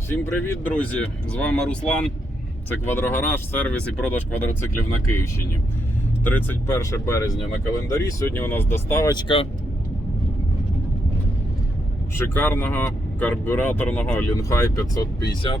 Всім привіт, друзі! З вами Руслан. Це Квадрогараж, сервіс і продаж квадроциклів на Київщині. 31 березня на календарі. Сьогодні у нас доставочка шикарного карбюраторного Лінхай 550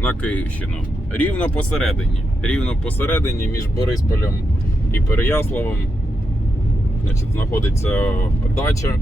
на Київщину. Рівно посередині. Рівно посередині між Борисполем і Переяславом Значить, знаходиться дача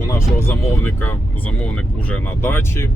у нашого замовника. Замовник уже на дачі.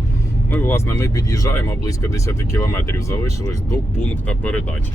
Ну і власне ми під'їжджаємо близько 10 кілометрів залишилось до пункту передачі.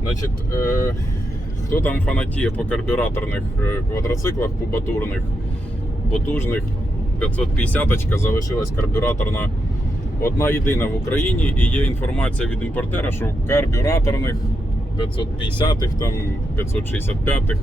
Значить, е, хто там фанатіє по карбюраторних е, квадроциклах кубатурних, потужних, 550 залишилась карбюраторна одна єдина в Україні, і є інформація від імпортера, що карбюраторних 550-х, там 565-х,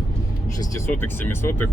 600-х, 700-х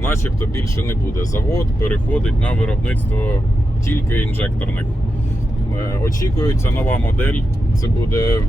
начебто більше не буде. Завод переходить на виробництво тільки інжекторних. Е, Очікується нова модель. Це буде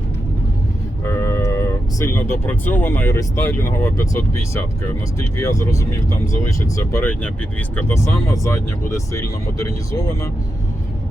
е, сильно допрацьована і рестайлінгова 550. Наскільки я зрозумів, там залишиться передня підвізка та сама, задня буде сильно модернізована.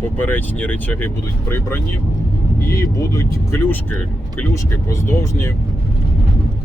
Поперечні речаги будуть прибрані і будуть клюшки, клюшки поздовжні.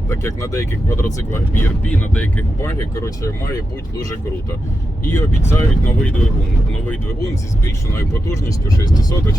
Так як на деяких квадроциклах BRP, на деяких баги, коротше, має бути дуже круто. І обіцяють новий двигун. Новий двигун зі збільшеною потужністю 600 е,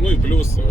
Ну і плюс, е,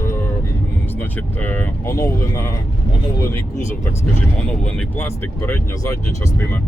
значить, е, оновлена, оновлений кузов, так скажімо, оновлений пластик, передня, задня частина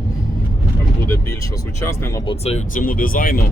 буде більш осучаснена, бо це цьому дизайну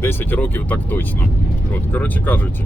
10 років так точно. От, коротше кажучи.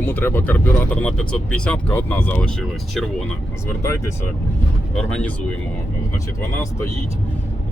Кому треба карбюратор на 550, одна залишилась червона. Звертайтеся, організуємо. Значить, вона стоїть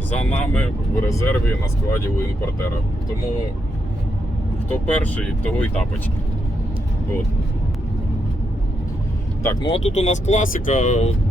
за нами в резерві на складі у імпортера. Тому хто перший, того і тапочки. От. Так, ну а тут у нас класика.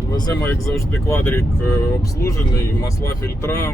Веземо, як завжди, квадрик е, обслужений, масла фільтра,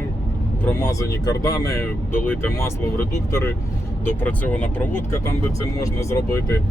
промазані кардани, долите масло в редуктори, допрацьована проводка там, де це можна зробити,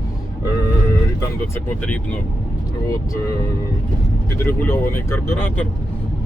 і там, де це потрібно. От, е, підрегульований карбюратор.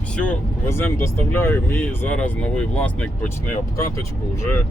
Все, веземо, доставляємо і зараз новий власник почне обкаточку вже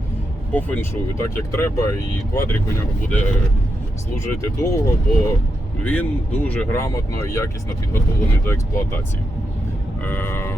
по феншую, так як треба, і квадрик у нього буде служити довго, бо він дуже грамотно і якісно підготовлений до експлуатації. Е,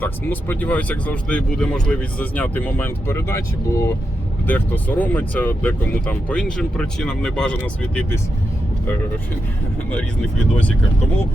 так, ну сподіваюся, як завжди, буде можливість зазняти момент передачі, бо дехто соромиться, декому там по іншим причинам не бажано світитись е, на різних відосиках. Тому,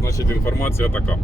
значить, інформація така.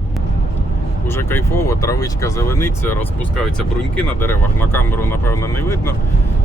Уже кайфово, травичка зелениться, розпускаються бруньки на деревах. На камеру, напевно, не видно,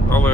але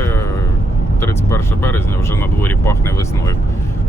31 березня вже на дворі пахне весною.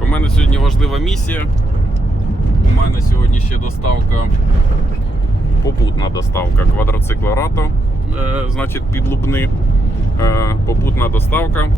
У мене сьогодні важлива місія. У мене сьогодні ще доставка, попутна доставка квадроцикла Рато, е, значить під Лубни. Е, попутна доставка,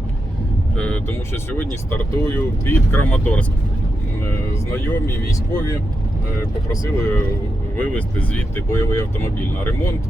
е, тому що сьогодні стартую під Краматорськ. Е, Знайомі військові попросили вивезти звідти бойовий автомобіль на ремонт,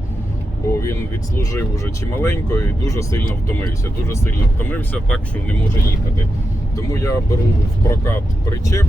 бо він відслужив уже чималенько і дуже сильно втомився. Дуже сильно втомився, так що не може їхати. Тому я беру в прокат причеп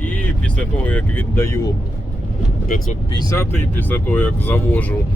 і після того, як віддаю 550 після того, як завожу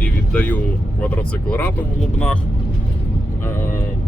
і віддаю квадроцикл рату в Лубнах,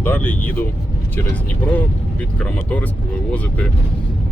далі їду через Дніпро під Краматорськ вивозити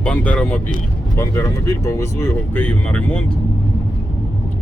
бандеромобіль. Бандеромобіль повезу його в Київ на ремонт,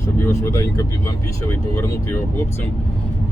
щоб його швиденько підлампічили і повернути його хлопцям,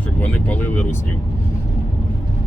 щоб вони палили русню.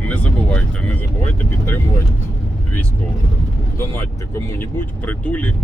Не забувайте, не забувайте підтримувати військових. Донатьте кому-небудь, притулі.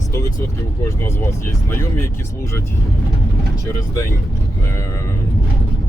100% у кожного з вас є знайомі, які служать через день.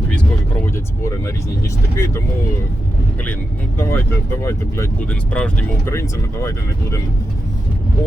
Військові проводять збори на різні ніштяки, тому, блін, ну давайте, давайте, блядь, будемо справжніми українцями, давайте не будемо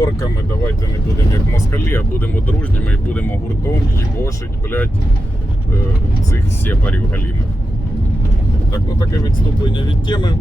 орками, давайте не будемо як москалі, а будемо дружніми і будемо гуртом їбошить, блядь, е, цих сепарів галімих. Так, ну таке відступлення від теми.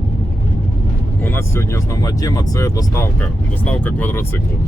У нас сьогодні основна тема це доставка, доставка квадроциклу.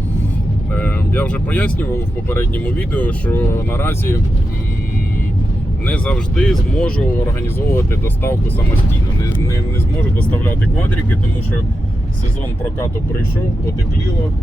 Е, Я вже пояснював в попередньому відео, що наразі не завжди зможу організовувати доставку самостійно. Не, не, не зможу доставляти квадрики, тому що сезон прокату прийшов, потепліло.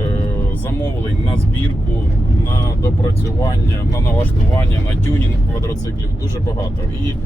Е, Замовлень на збірку, на допрацювання, на налаштування, на тюнінг квадроциклів дуже багато. І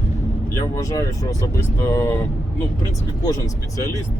я вважаю, що особисто, ну, в принципі, кожен спеціаліст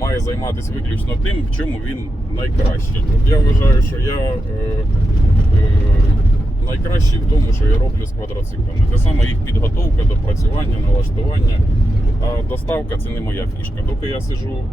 має займатися виключно тим, в чому він найкращий. Я вважаю, що я е, е, найкращий в тому, що я роблю з квадроциклами. Це саме їх підготовка, допрацювання, налаштування. А доставка це не моя фішка. Доки я сижу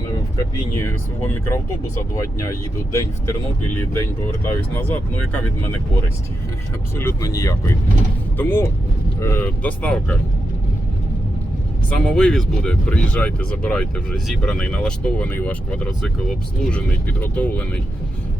е, в кабіні свого мікроавтобуса два дня, їду день в Тернопілі, день повертаюсь назад. Ну яка від мене користь? Абсолютно ніякої. Тому е, доставка. Самовивіз буде, приїжджайте, забирайте вже зібраний, налаштований ваш квадроцикл, обслужений, підготовлений.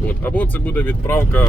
От. Або це буде відправка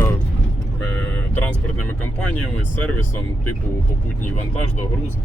е, транспортними компаніями сервісом, типу попутній вантаж, догруз.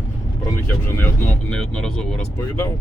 Про них я вже неодно, неодноразово розповідав.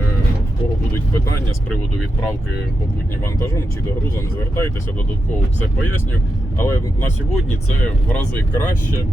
Е, в кого будуть питання з приводу відправки попутнім вантажом чи догрузом, звертайтеся, додатково все поясню. Але на сьогодні це в рази краще,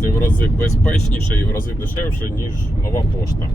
це в рази безпечніше і в рази дешевше, ніж нова пошта.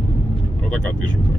Отака двіжуха.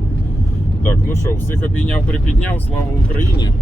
Так, ну що, всіх обійняв, припідняв, слава Україні.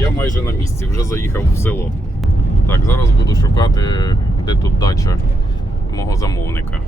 Я майже на місці, вже заїхав в село. Так, зараз буду шукати, де тут дача мого замовника.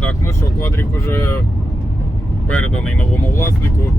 Так, ну що, квадрик уже переданий новому власнику.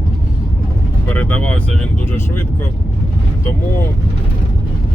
Передавався він дуже швидко, тому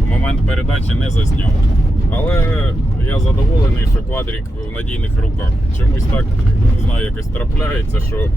момент передачі не засняв. Але я задоволений, що квадрик в надійних руках. Чомусь так, не знаю, якось трапляється, що е,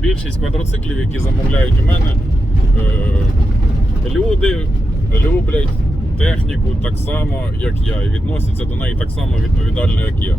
більшість квадроциклів, які замовляють у мене, люди люблять техніку так само, як я, і відносяться до неї так само відповідально, як я.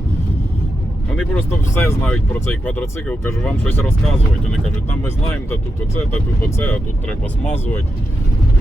Вони просто все знають про цей квадроцикл, кажу, вам щось розказують. Вони кажуть, там ми знаємо, та тут оце, та тут оце, а тут треба смазувати,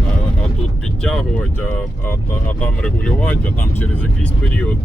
а, а тут підтягувати, а, а, а там регулювати, а там через якийсь період.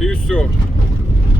І все.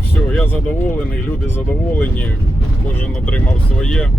Все, я задоволений, люди задоволені, кожен отримав своє.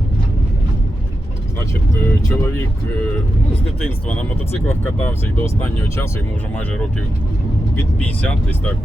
Значить, е, чоловік е, ну, з дитинства на мотоциклах катався і до останнього часу йому вже майже років під 50 десь так.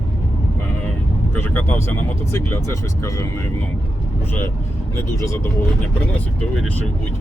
Е, Каже, катався на мотоциклі, а це щось каже, не, ну, вже не дуже задоволення приносить, то вирішив бути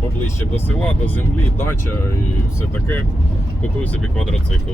поближче до села, до землі, дача і все таке. Купив собі квадроцикл.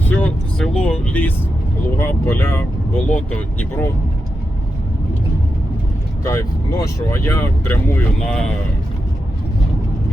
Все, село, ліс, луга, поля, болото, Дніпро. Кайф. Ну а я прямую на,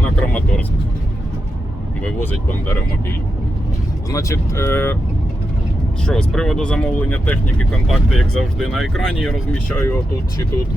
на Краматорськ. Вивозить бандеромобіль. Значить, е, що, з приводу замовлення техніки, контакти, як завжди, на екрані я розміщаю отут чи тут.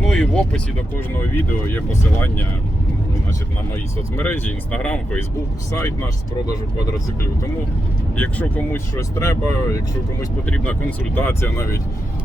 Ну і в описі до кожного відео є посилання значить, на мої соцмережі, Instagram, Facebook, сайт наш з продажу квадроциклів. Тому, якщо комусь щось треба, якщо комусь потрібна консультація навіть,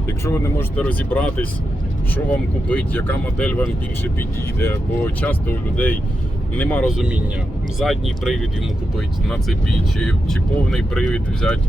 якщо ви не можете розібратись, що вам купити, яка модель вам більше підійде, бо часто у людей нема розуміння, задній привід йому купити на цепі, чи, чи повний привід взяти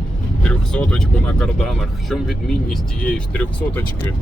трьохсоточку на карданах. В чому відмінність тієї ж трьохсоточки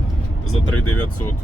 за 3900 е,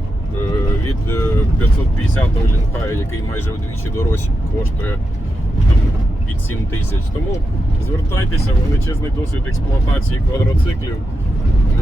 від е, 550-го лінхая, який майже вдвічі дорожче коштує під 7 тисяч. Тому звертайтеся, величезний досвід експлуатації квадроциклів.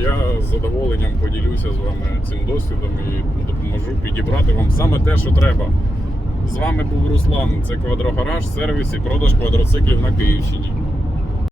Я з задоволенням поділюся з вами цим досвідом і допоможу підібрати вам саме те, що треба. З вами був Руслан. Це квадрогараж, сервіс і продаж квадроциклів на Київщині.